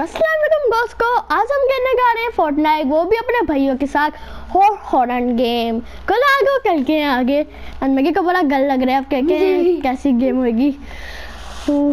दोस्त को आज हम खेलने जा रहे हैं फोर्टनाइट वो भी अपने भाइयों के साथ हॉर हॉरन गेम कल आगे कल के आगे। अनमगी को बड़ा गल लग रहा है अब कह के कैसी गेम होगी। तो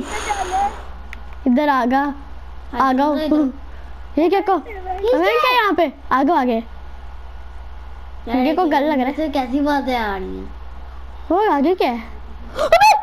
इधर आगा आगा ये क्या को? हमें क्या? यहाँ पे? आगे आगे। मुझे को गल लग रहा है। कैसी बातें आ हैं वो आगे क्या है? है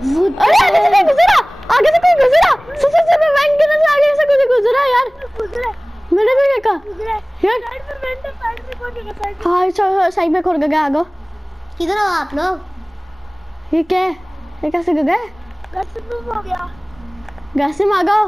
अरे आगे से कोई गुजरा आगे से कोई गुजरा सुसु से मैं बैंक के अंदर आगे से कोई गुजरा यार। मैंने भी देखा। यार। हाँ सो साइड में खोल गया? आगो। किधर हो आप लोग? ये क्या ये कैसे गए? गैसिम आ गो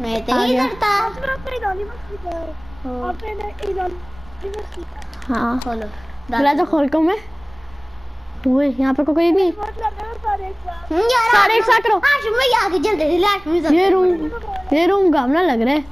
मैं तो नहीं गया। करता हाँ। खोलो। दरवाज़ा खोल को मैं। वो यहाँ पे कोई नहीं। हम्म, एक सात करो। आगे जल्दी रिलैक्स में ये रूम ये रूम लग रहा है।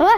ओए,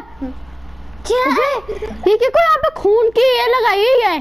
ये क्या कोई यहाँ पे खून की ये लगाई है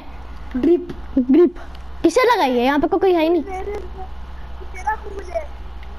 ड्रिप ग्रिप किसे लगाई है? यहाँ पे कोई है ही नहीं।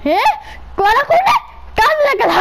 है। कौन खून है? कहाँ से निकला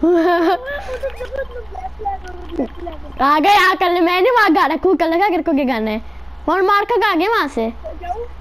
आ गए यहाँ कर मैंने वहाँ गा रखू कर लगा कर को के गाना है? और मार्क का आगे वहाँ से।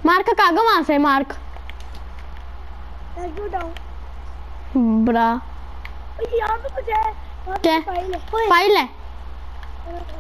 मार्क का आगे वहाँ से मार्क। बड़ा क्या? फ़ाइल है?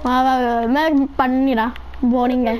वाह वाह वाह, मैं पढ़ नहीं रहा बोरिंग है।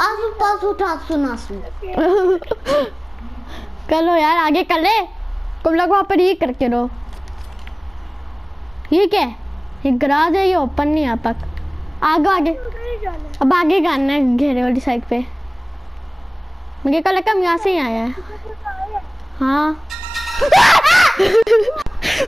आसू पासू ठासू नासू कर लो यार आगे कर ले। तुम लोग वहाँ पर ये करके रहो। ये क्या है? ये गराज है ये ओपन नहीं है अब तक आगे आगे। अब आगे गाना है घेरे वाली साइड पे। मुझे कल हम यहाँ से ही आया है। हाँ।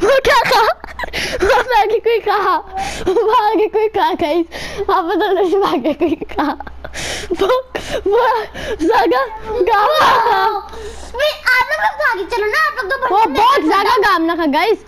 वो क्या कहा? वहाँ आगे कोई कहा? वहाँ आगे कोई कहा कहीं? वहाँ पर तो नहीं आगे कोई कहा? वो वो जगह गावा था आप लोग चलो ना आप लोग तो वो बहुत ज़्यादा गामना था गाइस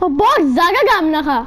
वो बहुत ज़्यादा गामना था।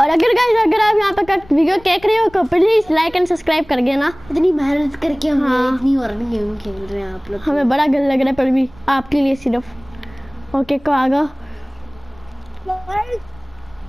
और अगर गाइस अगर आप यहाँ पे वीडियो देख रहे हो तो प्लीज़ लाइक एंड सब्सक्राइब कर देना। इतनी मेहनत करके हम हाँ। इतनी और गेम खेल रहे हैं आप लोग। हमें बड़ा गल लग रहा है पर भी आपके लिए सिर्फ़। ओके को आगा?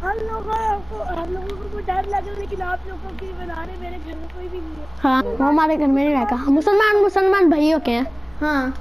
हम लोगों को हम लोगों को तो डर लगा लेकिन आप लोगों की बना रहे मेरे घर में कोई भी नहीं है। हाँ वो हमारे घर में नहीं रहता। मुसलमान मुसलमान भाइयों के हैं। हाँ।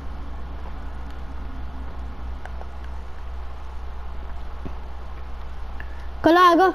कल आगा हम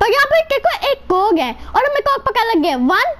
पर यहाँ पे को एक कोग है और मेरे को पता लग गया। One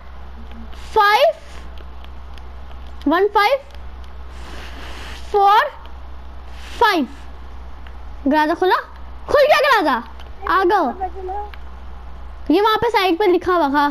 five one five four five गराजा खुला? खुल गया गराजा आ गो। ये वहाँ पे साइड पे लिखा हुआ था।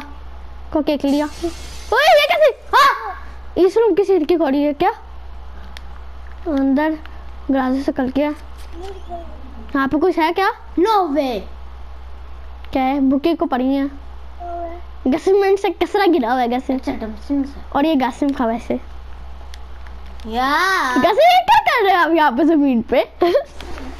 को केक लिया। ओए ये कैसे? हाँ। इस रूम की सीट की खोड़ी है क्या? अंदर गराजे से कल गया यहाँ पे कुछ है क्या? नो वे क्या है? बुके को पड़ी है? गसीमेंट से कचरा गिरा हुआ है गसीम? सिम से। और ये गसीम खा वैसे यार गसीम क्या कर रहे हैं आप यहाँ पे ज़मीन पे?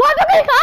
वहाँ पे कोई खा।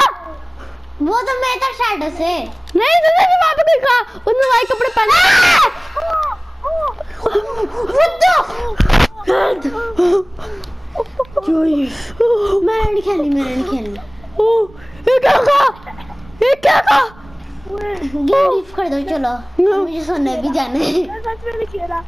वो तो मैं था स्टेटस है। नहीं नहीं वहाँ पे कोई खा। उसने वाइट कपड़े पहने। मैं नहीं खेलनी मैं नहीं खेलनी ओ, ये क्या खा ये क्या खा गेम लीव कर दो चलो मुझे सोने भी जाना है मैं सच में नहीं खेला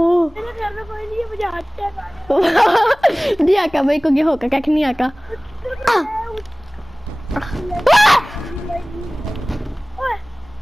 मेरे घर में कोई नहीं है मुझे हाथ अटैक दिया का भाई को ये होगा क्या कि। नहीं आका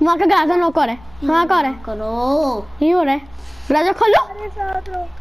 वहाँ का गाजा नो कर है वहाँ कर है करो ये हो रहा है गाजा खोलो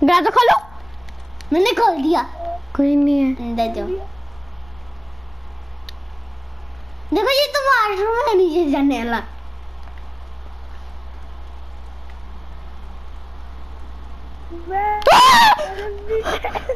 गाजा खोलो मैंने खोल दिया कोई नहीं है अंदर जाओ देखो ये तो वॉशरूम है नीचे जाने वाला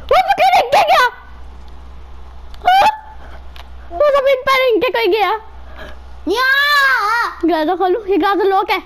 वो पकड़ रिंग के गया हाँ? वो ज़मीन पर रिंग के कोई गया यहाँ गाजा खोलो? ये गाजा लोक है।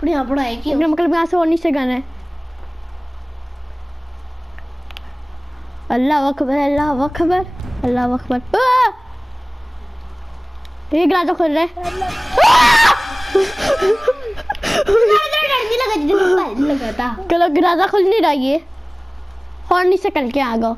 पर यहाँ पर है क्यों अपने मतलब यहाँ से और नीचे गाना है। अल्लाह अकबर अल्लाह अकबर अल्लाह अकबर। ये दरवाज़ा खुल रहा है। चलो दरवाज़ा खुल नहीं रहा ये। और नीचे कल के आ गो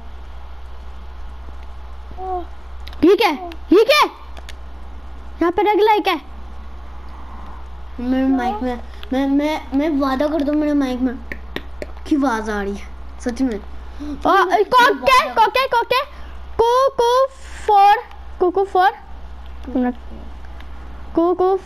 क्या है? क्या है? यहाँ पे रग लाइक है। मेरे माइक में मैं मैं मैं वादा कर दूँ मेरे माइक में। की आवाज़ आ रही है सच में। कोके कोके कोके कू। कू फोर कू कू फोर। कू कू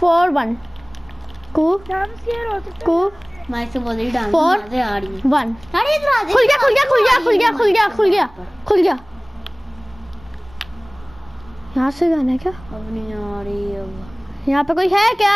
फोर वन। कू कू माइक से बहुत ही डांस. आवाज़ें आ रही है। वन। अरे खुल गया खुल गया खुल गया खुल गया खुल गया खुल गया खुल गया। यहाँ से गाना है क्या? अब नहीं आ रही है अब। यहाँ पे कोई है क्या?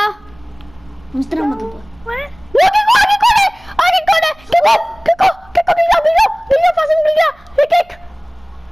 तरह मत बोल है ओए, वो देखो आगे कौन है आगे कौन है किको किको किको गिर गया गिर गया गिर गया फासिल गिर गया एक एक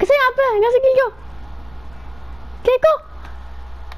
किसे यहाँ पे कैसे गिर गया किको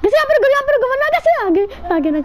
किसे यहाँ पर यहाँ पर गवर्नर कैसे आगे आगे ना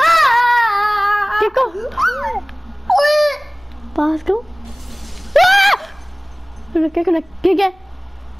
किको पास को रुके कनेक्ट ठीक है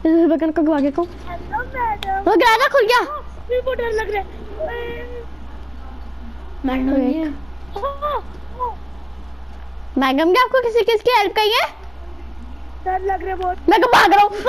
इस बटन को आगे को वो दरवाज़ा खुल गया मेरे को डर लग रहा है ओए, मैडम मैडम क्या आपको किसी किस की हेल्प चाहिए डर लग रहा है बहुत। मैं भाग रहा हूँ।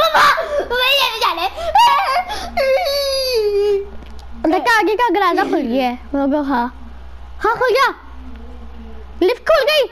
मैं देखा आगे का दरवाज़ा खुल गया है। वो गो हाँ। हाँ खुल गया। लिफ्ट खुल गई।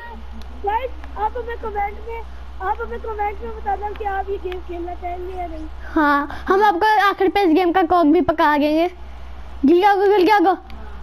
गाइस आप हमें कमेंट में आप हमें कमेंट में बता दें कि आप ये गेम खेलना चाहेंगे या नहीं। हाँ हम आपको आखिर पे इस गेम का कोड भी पका देंगे। गिल गया गो गिल गया गो?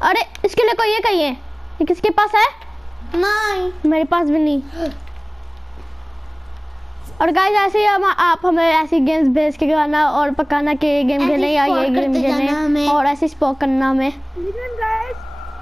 अरे इसके लिए कोई ये कही है? ये किसके पास है? नहीं। मेरे पास भी नहीं। और गाइस ऐसे ही हम आप हमें ऐसी गेम्स भेज के गाना और पकाना के ये गेम खेलने या ये गेम खेलने और ऐसे स्पोक करना हमें। लेकिन गाइस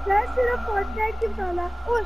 गाइस सिर्फ़ फोर्टनाइट की बताना ओए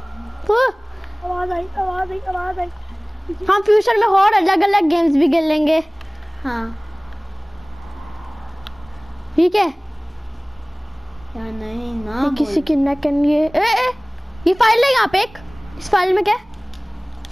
आवाज़ आई आवाज़ आई आवाज़ आई। हम फ्यूचर में और अलग अलग गेम्स भी खेलेंगे। हाँ। ठीक है? या नहीं ना किसी की नेक एंड ये ए, ए, ये फ़ाइल है यहाँ पे एक। इस फ़ाइल में क्या?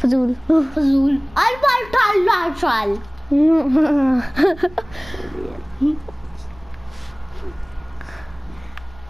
फजूल। फजूल। अलबाल टाल टाल टाल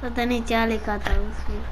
पता नहीं क्या लिखा था उसमें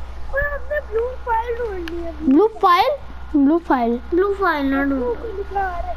ब्लू फ़ाइल ढूंढ ली है। Blue file blue file blue file ना आ रहा है?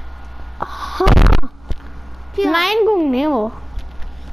लाइन घूमने वो।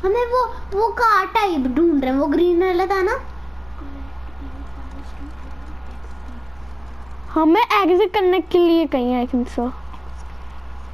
हमें वो वो कार टाइप ढूंढ रहे हैं, वो ग्रीन वाला था ना हमें एग्जिट करने के लिए कहीं आई थिंक सो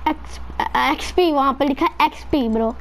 एक्सपी वहाँ पे लिखा है एक्सपी ब्रो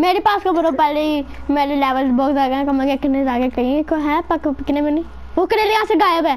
मेरे पास को ब्रो पहले ही, मेरे लेवल बॉक्स आ गए कम गया कितने जाके कहीं को है पक कितने में नहीं? वो करेले यहाँ से गायब है।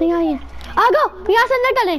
नहीं आई है आ गो यहाँ से अंदर चले।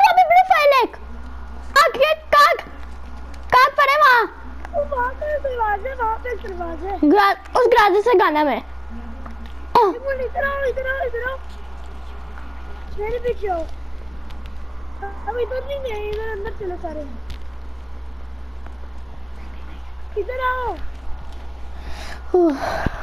कॉपी ब्लू फ़ाइल है एक। आगे काग काग पड़े वहाँ। वो वहाँ पे दरवाजे वहाँ पे दरवाजे ग्रा, उस ग्राजे से गाना में। इधर आओ इधर आओ इधर आओ मेरे पीछे आओ अब इधर नहीं गए इधर अंदर चलो सारे। इधर आओ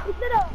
इधर आओ।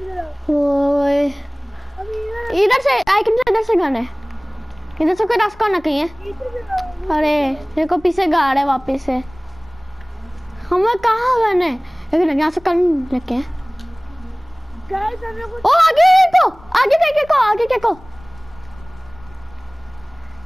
इधर आओ ओए अभी इधर इधर से आई कैन इधर से गाना है। इधर से कोई रास्ता ना कहीं है अरे को पीछे गा रहा है वापिस से। हमें कहाँ गाने लेकिन यहाँ से कल लेके हैं ओ आगे देखो आगे देखे को आगे देखो।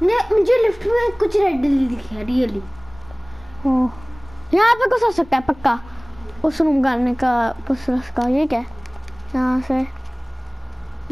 ने मुझे लिफ्ट में कुछ रेड दिखा रियली। ओह, यहाँ पे कुछ हो सकता है पक्का। उस रूम गाने का उस रास्ता ये क्या यहाँ से।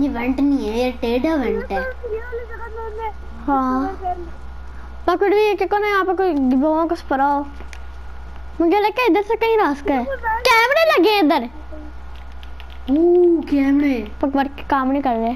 ये वेंट नहीं है ये टेढ़ा वेंट है। ये हाँ। पकड़ भी एक को ना यहाँ पे कोई कुछ पड़ा हो। मुझे लगता है इधर से कहीं रास्ता है। कैमरे लगे हैं इधर। ओह कैमरे। पकड़ के काम नहीं कर रहे।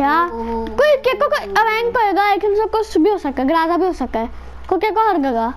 यार कोई के को कोई अवैंग पड़ेगा लेकिन से कुछ भी हो सकता है ग्राजा भी हो सकता है। को के को हर गगा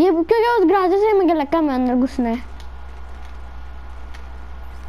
ये क्योंकि उस ग्राजे से मुझे लगता है मैं अंदर घुसने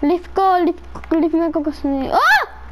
लिफ्ट को लिफ्ट लिफ्ट में को घुसने ओ!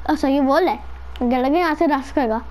अच्छा ये बोल है मुझे लगे यहाँ से रास्ता करेगा।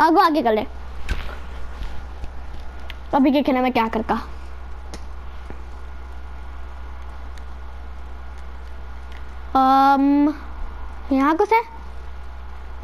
आगो आगे कर ले। अभी के खेलने में क्या करका um, यहाँ कुछ है?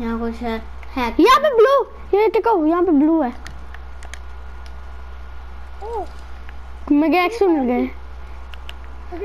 यहाँ कुछ है। है। यहाँ पे ब्लू ये देखो यहाँ पे ब्लू है। मुझे एक्स मिल गए मुझे मिली मैं लेवल अप हो।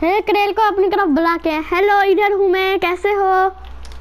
हे करेल को अपनी तरफ़ बुला के हेलो इधर हूँ मैं कैसे हो?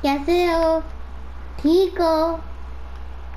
कैसे हो? ठीक हो।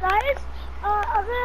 गाइस अगर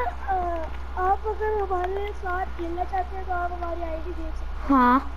आप अगर हमारे साथ खेलना चाहते हैं तो आप हमारी आईडी दे सकते हैं। हाँ।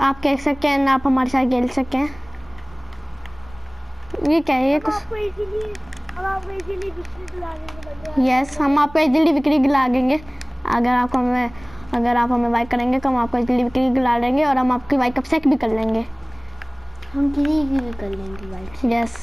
आप कह सकते हैं आप हमारे साथ खेल सकते हैं। ये क्या है ये हम कुछ? आपको इजीली हम आपको इजीली बिस्किट दिला देंगे यस हम आपको इजली बिक्री गिला देंगे। अगर आप हमें अगर आप हमें बाइक करेंगे तो हम आपको बिक्री गिला देंगे और हम आपकी बाइक का चेक भी कर लेंगे। हम किसी की भी कर लेंगे भाई यस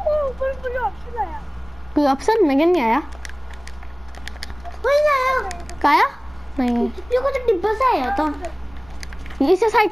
ओ ऊपर मुझे ऑप्शन आया? कोई ऑप्शन मेरे नहीं आया? वही आया। का आया नहीं। ये कुछ डिब्बा सा आया था। इसे साइड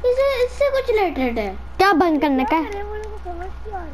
इसे इससे कुछ रिलेटेड है। क्या बंद करने का है? अरे मुझे को समझ नहीं आ रही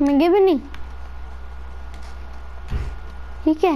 थी। महँगे भी नहीं। ठीक है?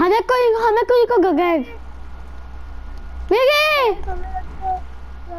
हमें कोई हमें कोई को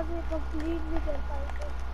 कि कंप्लीट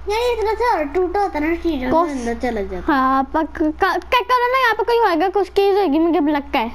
नहीं यार इतना सा टूटा होता ना चीज़ों में अंदर चला जाता। हाँ पक का- क्या करो ना यहाँ पे कोई होएगा कुछ चीज़ होगी मुझे लगता है।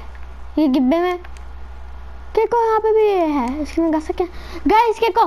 ये डिब्बे में। के को यहाँ पे भी है इसमें गा सके गए इसके को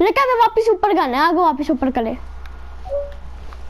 लेकिन हमें वापस ऊपर गाना है आगे वापस ऊपर करे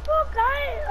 गाय मुझे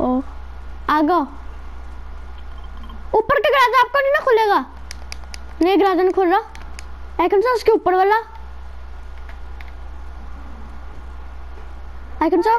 ओ आगो। ऊपर का ग्राजा आपका नहीं ना खुलेगा? नहीं ग्राजा नहीं खुल रहा। आइकन सा उसके ऊपर वाला। आइकन सा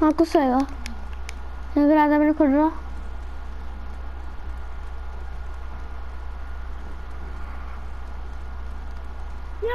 हाँ कुछ होएगा। ग्राजा नहीं खुल रहा।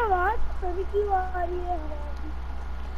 आवाज़ कभी क्यों आ रही है।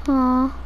हाँ।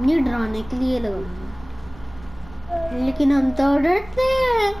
ये डराने के लिए लगा लेकिन हम तो डरते हैं।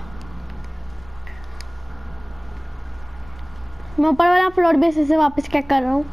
मैं ऊपर वाला फ्लोर बेस से वापस चेक कर रहा हूँ।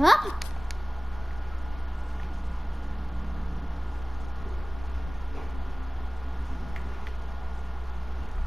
हाँ?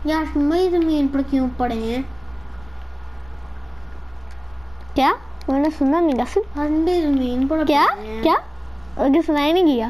यार मैं ज़मीन पर क्यों पड़े हैं? क्या? मैंने सुना नहीं हम भी ज़मीन पर क्या? क्या? आगे सुनाई नहीं गया।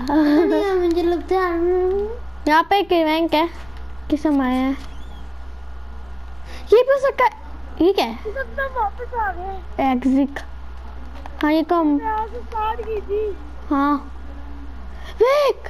मुझे लगता है यहाँ पे एक रैंक है। किस समय है? ये भी हो सकता ये क्या है? तो एग्जिट हाँ। ये तो हम मैं यहाँ से स्टार्ट की थी। हाँ। वेक!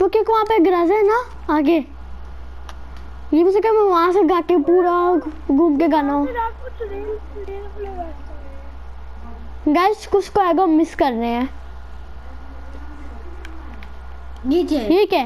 वो क्या वहाँ पे गराज है ना आगे। ये भी सका मैं वहाँ से गा के पूरा घूम के गाना गाइस कुछ को आएगा मिस कर रहे हैं। नीचे ठीक है?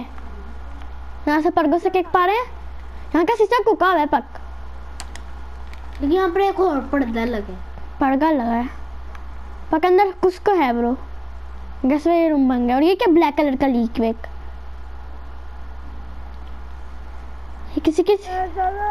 यहाँ से पर्गो से केक पा रहे हैं? यहाँ का शीशा कुका है पक। लेकिन यहाँ पर एक और पर्दा लगा है। पर्दा लगा है। पक अंदर कुछ को है ब्रो गैस ये रूम बन गया। और ये क्या ब्लैक कलर का लीक वेक किसी की ज़्यादा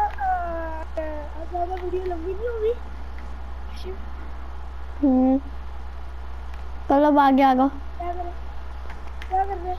ज़्यादा वीडियो लंबी नहीं होगी? हम्म। चलो आगे आ गो क्या करें? क्या कर रहे हैं?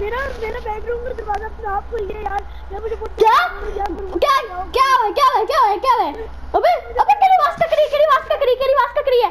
मेरा मेरा बेडरूम का दरवाज़ा अपने आप खुल गया यार। मैं मुझे क्या? क्या करूँ? क्या क्या हुआ क्या हुआ क्या हुआ क्या हुआ? अबे अबे तेरी आवाज़ टकरी तेरी आवाज़ टकरी तेरी आवाज़ टकरी है।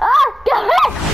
आ क्या है?